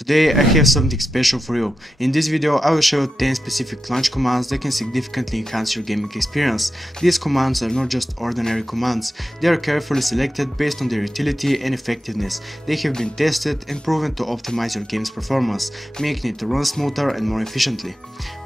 Today I have something special for you. In this video I will show you 10 specific launch commands that can significantly enhance your gaming experience. These commands are not just ordinary commands, they are carefully selected based on their utility and effectiveness. They have been tested and proven to optimize your game's performance, making it run smoother and more efficiently.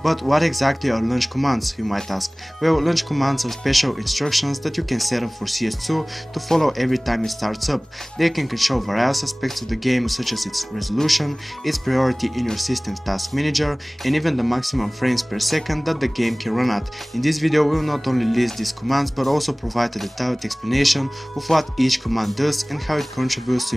But what exactly are launch commands, you might ask? Well, launch commands are special instructions that you can set up for CS2 to follow every time it starts up. They can control various aspects of the game such as its resolution, its priority in your system's task manager, and even the maximum frames per second that the game can run at. In this video we will not only list these commands but also provide a detailed explanation of what each command does and how it contributes to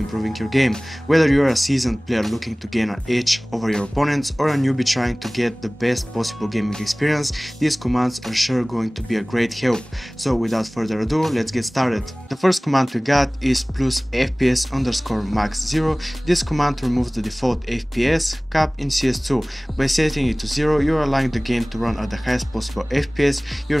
improving your game. Whether you are a seasoned player looking to gain an edge over your opponents or a newbie trying to get the best possible gaming experience, these commands are sure going to be a great help. So without further ado, let's get started. The first command we got is plus fps underscore max 0. This command removes the default FPS cap in CS2. By setting it to 0, you are allowing the game to run at the highest possible FPS your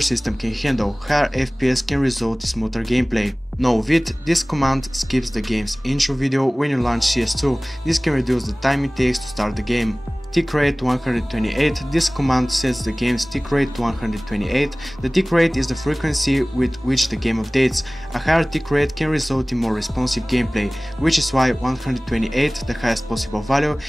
system can handle. Higher FPS can result in smoother gameplay. No vid, this command skips the game's intro video when you launch CS2. This can reduce the time it takes to start the game tick rate 128. This command sets the game's tick rate to 128. The tick rate is the frequency with which the game updates. A higher tick rate can result in more responsive gameplay, which is why 128, the highest possible value,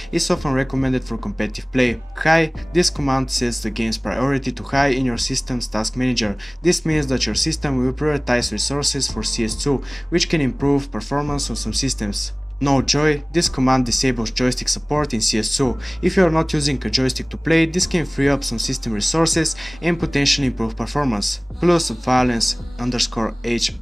is often recommended for competitive play. High, this command sets the game's priority to high in your system's task manager. This means that your system will prioritize resources for CS2, which can improve performance on some systems. No joy, this command disables joystick support in CS2. If you are not using a joystick to play, this can free up some system resources and potentially improve performance. Plus violence underscore h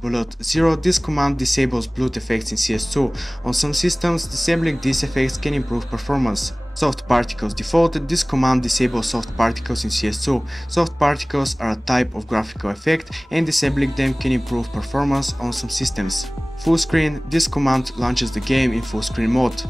blood 0, this command disables blood effects in CS2. On some systems, disabling these effects can improve performance. Soft particles default, this command disables soft particles in CS2. Soft particles are a type of graphical effect and disabling them can improve performance on some systems. Full screen, this command launches the game in full screen mode.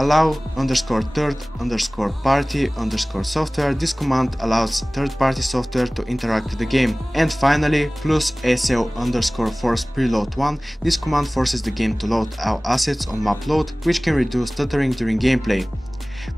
Allow underscore third underscore party underscore software. This command allows third party software to interact with the game. And finally, plus CL underscore force preload 1. This command forces the game to load all assets on map load, which can reduce stuttering during gameplay.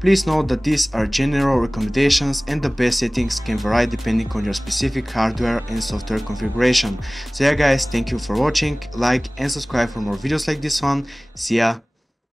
Please note that these are general recommendations and the best settings can vary depending on your specific hardware and software configuration. So yeah guys, thank you for watching, like and subscribe for more videos like this one. See ya!